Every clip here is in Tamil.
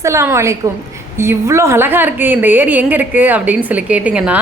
அஸ்லாம் வலைக்கும் இவ்வளோ அழகாக இருக்குது இந்த ஏரி எங்கே இருக்குது அப்படின்னு சொல்லி கேட்டிங்கன்னா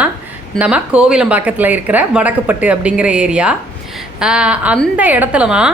நம்ம கோவிலம்பாக்கத்தில் இருக்கிற வடக்குப்பட்டு அப்படிங்கிற ஏரியா. அந்த இடத்துல தான்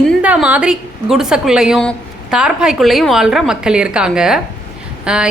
இந்த மாதிரி குடிசைக்குள்ளேயும் தார்பாய்க்குள்ளேயும் வாழ்கிற மக்கள் இருக்காங்க.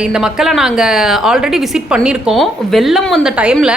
இந்த மக்களை நாங்கள் ஆல்ரெடி விசிட் பண்ணியிருக்கோம். வெள்ளம் வந்த டைமில்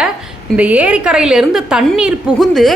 இந்த ஏரிக்கரையிலேருந்து தண்ணீர் புகுந்து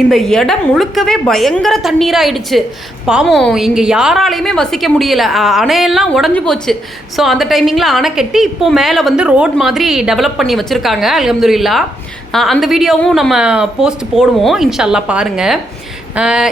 இந்த இடம் முழுக்கவே பயங்கர தண்ணீராகிடுச்சு பாவம் இங்கே யாராலையுமே வசிக்க முடியல. அணையெல்லாம் உடஞ்சி போச்சு. ஸோ அந்த டைமிங்கில் அணை கட்டி இப்போ மேலே வந்து ரோட் மாதிரி டெவலப் பண்ணி வச்சுருக்காங்க அலமதுல்லா அந்த வீடியோவும் நம்ம போஸ்ட் போடுவோம். இன்ஷால்லா பாருங்கள்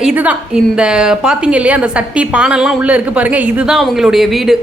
இதுதான். இந்த பார்த்தீங்க இல்லையா அந்த சட்டி பானைலாம் உள்ளே இருக்குது பாருங்கள் இதுதான் அவங்களுடைய வீடு.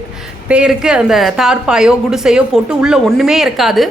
பேருக்கு அந்த தார்ப்பாயோ குடிசையோ போட்டு உள்ளே ஒன்றுமே இருக்காது.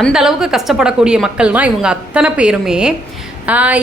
அந்த அளவுக்கு கஷ்டப்படக்கூடிய மக்கள் தான் இவங்க அத்தனை பேருமே.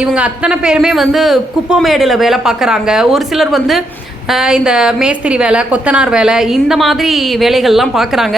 இவங்க அத்தனை பேருமே வந்து குப்பமேடில் வேலை பார்க்குறாங்க. ஒரு சிலர் வந்து இந்த மேஸ்திரி வேலை கொத்தனார் வேலை இந்த மாதிரி வேலைகள்லாம் பார்க்குறாங்க.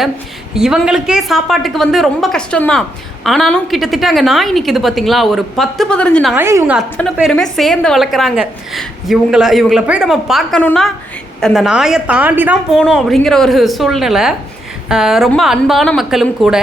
இவங்களுக்கே சாப்பாட்டுக்கு வந்து ரொம்ப கஷ்டம்தான். ஆனாலும் கிட்டத்தட்ட அங்கே நாய் நிற்கிது பார்த்தீங்களா ஒரு பத்து பதினஞ்சு நாயை இவங்க அத்தனை பேருமே சேர்ந்து வளர்க்குறாங்க. இவங்கள இவங்கள போய் நம்ம பார்க்கணுன்னா அந்த நாயை தாண்டி தான் போகணும் அப்படிங்கிற ஒரு சூழ்நிலை ரொம்ப அன்பான மக்களும் கூட.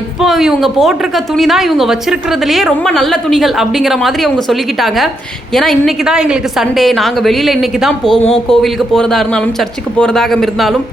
இப்போ இவங்க போட்டிருக்க துணி தான் இவங்க வச்சுருக்கிறதுலையே ரொம்ப நல்ல துணிகள் அப்படிங்கிற மாதிரி அவங்க சொல்லிக்கிட்டாங்க. ஏன்னா இன்றைக்கி தான் எங்களுக்கு சண்டே. நாங்கள் வெளியில் இன்னைக்கு தான் போவோம். கோவிலுக்கு போகிறதா இருந்தாலும் சர்ச்சுக்கு போகிறதாக இருந்தாலும்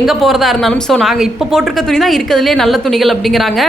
எங்கே போகிறதா இருந்தாலும் ஸோ நாங்கள் இப்போ போட்டிருக்க துணி தான் இருக்கிறதுலே நல்ல துணிகள் அப்படிங்கிறாங்க.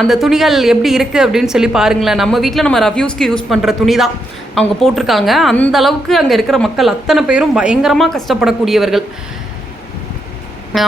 அந்த துணிகள் எப்படி இருக்குது அப்படின்னு சொல்லி பாருங்களேன். நம்ம வீட்டில் நம்ம ரவ்யூஸ்க்கு யூஸ் பண்ணுற துணி தான் அவங்க போட்டிருக்காங்க. அந்த அளவுக்கு அங்கே இருக்கிற மக்கள் அத்தனை பேரும் பயங்கரமாக கஷ்டப்படக்கூடியவர்கள்.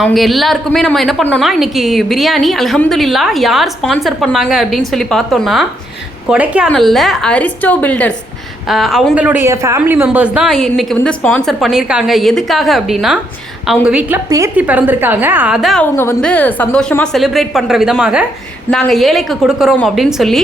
அவங்க எல்லாருக்குமே நம்ம என்ன பண்ணோம்னா இன்றைக்கி பிரியாணி அல்ஹம்துலில்லா யார் ஸ்பான்சர் பண்ணாங்க அப்படின்னு சொல்லி பார்த்தோன்னா கொடைக்கானலில் அரிஸ்டோ பில்டர்ஸ் அவங்களுடைய ஃபேமிலி மெம்பர்ஸ் தான் இன்றைக்கி வந்து ஸ்பான்சர் பண்ணியிருக்காங்க. எதுக்காக அப்படின்னா அவங்க வீட்டில் பேத்தி பிறந்திருக்காங்க. அதை அவங்க வந்து சந்தோஷமாக செலிப்ரேட் பண்ணுற விதமாக நாங்கள் ஏழைக்கு கொடுக்குறோம் அப்படின்னு சொல்லி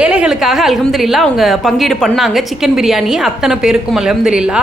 ஏழைகளுக்காக அலமதுல்லா அவங்க பங்கீடு பண்ணாங்க. சிக்கன் பிரியாணி அத்தனை பேருக்கும் அலமதுல்லா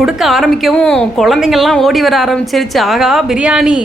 கொடுக்க ஆரம்பிக்கவும் குழந்தைங்கள்லாம் ஓடி வர ஆரம்பிச்சிருச்சு. ஆகா பிரியாணி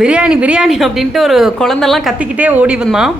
பிரியாணி பிரியாணி அப்படின்ட்டு ஒரு குழந்தெல்லாம் கத்திக்கிட்டே ஓடி வந்தான்.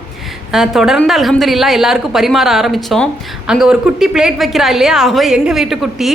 தொடர்ந்து அல்ஹம்துலில்லா எல்லாருக்கும் பரிமாற ஆரம்பித்தோம் அங்கே ஒரு குட்டி பிளேட் வைக்கிறா இல்லையா? அவள் எங்கள் வீட்டு குட்டி.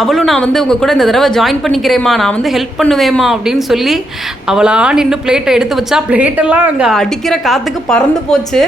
அவளும் நான் வந்து உங்கள் கூட இந்த தடவை ஜாயின் பண்ணிக்கிறேம்மா நான் வந்து ஹெல்ப் பண்ணுவேம்மா அப்படின்னு சொல்லி அவளாக நின்று பிளேட்டை எடுத்து வச்சா பிளேட்டெல்லாம் அங்கே அடிக்கிற காற்றுக்கு பறந்து போச்சு.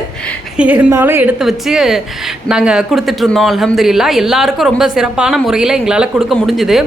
இருந்தாலும் எடுத்து வச்சு நாங்கள் கொடுத்துட்ருந்தோம் அல்ஹம்துலில்லா. எல்லாருக்கும் ரொம்ப சிறப்பான முறையில் எங்களால் கொடுக்க முடிஞ்சுது.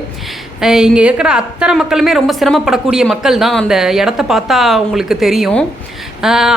இங்கே இருக்கிற அத்தனை மக்களுமே ரொம்ப சிரமப்படக்கூடிய மக்கள் தான் அந்த இடத்த பார்த்தா உங்களுக்கு தெரியும்.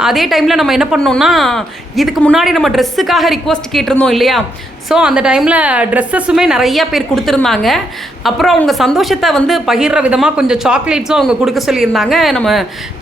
அதே டைமில் நம்ம என்ன பண்ணோம்னா இதுக்கு முன்னாடி நம்ம ட்ரெஸ்ஸுக்காக ரிக்வஸ்ட் கேட்டிருந்தோம் இல்லையா? ஸோ அந்த டைமில் ட்ரெஸ்ஸஸுமே நிறையா பேர் கொடுத்துருந்தாங்க. அப்புறம் அவங்க சந்தோஷத்தை வந்து பகிர்ற விதமாக கொஞ்சம் சாக்லேட்ஸும் அவங்க கொடுக்க சொல்லியிருந்தாங்க. நம்ம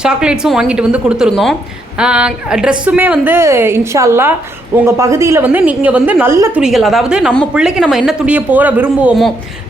சாக்லேட்ஸும் வாங்கிட்டு வந்து கொடுத்துருந்தோம். ட்ரெஸ்ஸுமே வந்து இன்ஷால்லா உங்கள் பகுதியில் வந்து நீங்கள் வந்து நல்ல துணிகள் அதாவது நம்ம பிள்ளைக்கு நம்ம என்ன துணியை போட விரும்புவோமோ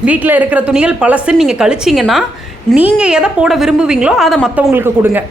வீட்டில் இருக்கிற துணிகள் பழசுன்னு நீங்கள் கழிச்சிங்கன்னா நீங்கள் எதை போட விரும்புவீங்களோ அதை மற்றவங்களுக்கு கொடுங்க.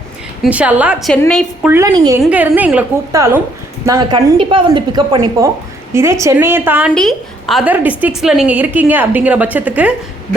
இன்ஷால்லா சென்னைக்குள்ளே நீங்கள் எங்கே இருந்து எங்களை கூப்பிட்டாலும் நாங்கள் கண்டிப்பாக வந்து பிக்கப் பண்ணிப்போம். இதே சென்னையை தாண்டி அதர் டிஸ்ட்ரிக்ஸில் நீங்கள் இருக்கீங்க அப்படிங்கிற பட்சத்துக்கு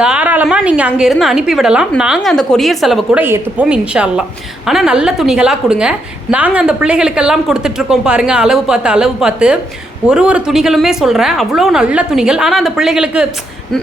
தாராளமாக நீங்கள் அங்கே இருந்து அனுப்பிவிடலாம் நாங்கள் அந்த கொரியர் செலவு கூட ஏற்றுப்போம் இன்ஷால்லாம் ஆனால் நல்ல துணிகளாக கொடுங்க. நாங்கள் அந்த பிள்ளைகளுக்கெல்லாம் கொடுத்துட்ருக்கோம் பாருங்கள் அளவு பார்த்து அளவு பார்த்து. ஒரு ஒரு துணிகளுமே சொல்கிறேன் அவ்வளோ நல்ல துணிகள். ஆனால் அந்த பிள்ளைகளுக்கு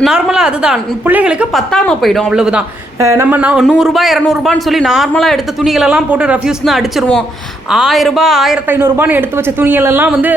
நார்மலாக அதுதான். பிள்ளைகளுக்கு பத்தாமல் போயிடும் அவ்வளவுதான். நம்ம நான் நூறுரூபா இரநூறுபான்னு சொல்லி நார்மலாக எடுத்த துணிகளெல்லாம் போட்டு ரஃப்யூஸ் தான் அடிச்சிருவோம். ஆயிரரூபா ஆயிரத்தி ஐநூறுரூபான்னு எடுத்து வச்ச துணிகளெல்லாம் வந்து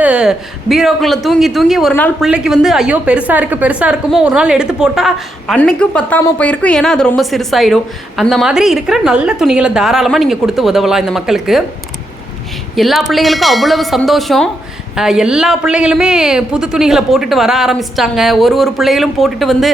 பீரோக்குள்ளே தூங்கி தூங்கி ஒரு நாள் பிள்ளைக்கு வந்து ஐயோ பெருசாக இருக்குது பெருசாக இருக்குமோ? ஒரு நாள் எடுத்து போட்டால் அன்னைக்கும் பத்தாமல் போயிருக்கும். ஏன்னா அது ரொம்ப சிறுசாயிடும். அந்த மாதிரி இருக்கிற நல்ல துணிகளை தாராளமாக நீங்கள் கொடுத்து உதவலாம் இந்த மக்களுக்கு. எல்லா பிள்ளைங்களுக்கும் அவ்வளவு சந்தோஷம். எல்லா பிள்ளைங்களுமே புது துணிகளை போட்டுட்டு வர ஆரம்பிச்சிட்டாங்க. ஒரு ஒரு பிள்ளைகளும் போட்டுட்டு வந்து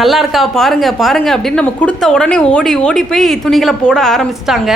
நல்லா இருக்கா பாருங்க பாருங்க அப்படின்னு நம்ம கொடுத்த உடனே ஓடி ஓடி போய் துணிகளை போட ஆரம்பிச்சிட்டாங்க.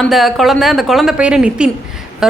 அந்த குழந்தை அந்த குழந்தை பேர் நிதின்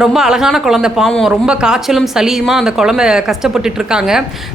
ரொம்ப அழகான குழந்தை பாவம். ரொம்ப காய்ச்சலும் சளியுமா அந்த குழந்தை கஷ்டப்பட்டுட்டு இருக்காங்க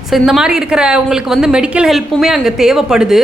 ஸோ இந்த மாதிரி இருக்கிறவங்களுக்கு வந்து மெடிக்கல் ஹெல்ப்புமே அங்கே தேவைப்படுது.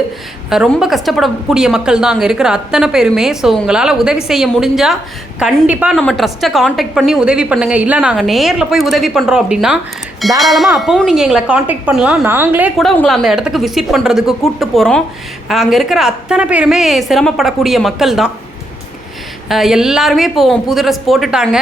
ரொம்ப கஷ்டப்படக்கூடிய மக்கள் தான் அங்கே இருக்கிற அத்தனை பேருமே. ஸோ உங்களால் உதவி செய்ய முடிஞ்சால் கண்டிப்பாக நம்ம ட்ரஸ்ட்டை காண்டாக்ட் பண்ணி உதவி பண்ணுங்கள் இல்லை நாங்கள் நேரில் போய் உதவி பண்ணுறோம் அப்படின்னா தாராளமாக அப்போவும் நீங்கள் எங்களை காண்டாக்ட் பண்ணலாம். நாங்களே கூட உங்களை அந்த இடத்துக்கு விசிட் பண்ணுறதுக்கு கூப்பிட்டு போகிறோம் அங்கே இருக்கிற அத்தனை பேருமே சிரமப்படக்கூடிய மக்கள் தான். எல்லாருமே இப்போ புது ட்ரெஸ் போட்டுட்டாங்க.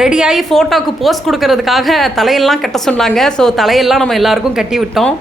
ரெடியாகி ஃபோட்டோவுக்கு போஸ்ட் கொடுக்கறதுக்காக தலையெல்லாம் கட்ட சொன்னாங்க. ஸோ தலையெல்லாம் நம்ம எல்லாருக்கும் கட்டி விட்டோம்.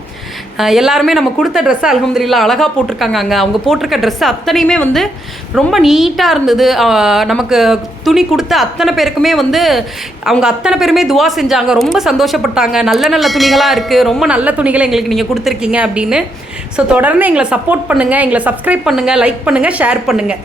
எல்லாருமே நம்ம கொடுத்த ட்ரெஸ்ஸை அலமதுல்லா அழகாக போட்டிருக்காங்க அங்கே. அவங்க போட்டிருக்க ட்ரெஸ்ஸு அத்தனையுமே வந்து ரொம்ப நீட்டாக இருந்தது. நமக்கு துணி கொடுத்த அத்தனை பேருக்குமே வந்து அவங்க அத்தனை பேருமே துவா செஞ்சாங்க. ரொம்ப சந்தோஷப்பட்டாங்க. நல்ல நல்ல துணிகளாக இருக்குது ரொம்ப நல்ல துணிகளை எங்களுக்கு நீங்கள் கொடுத்துருக்கீங்க அப்படின்னு. ஸோ தொடர்ந்து எங்களை சப்போர்ட் பண்ணுங்கள் எங்களை சப்ஸ்கிரைப் பண்ணுங்கள் லைக் பண்ணுங்கள் ஷேர் பண்ணுங்கள்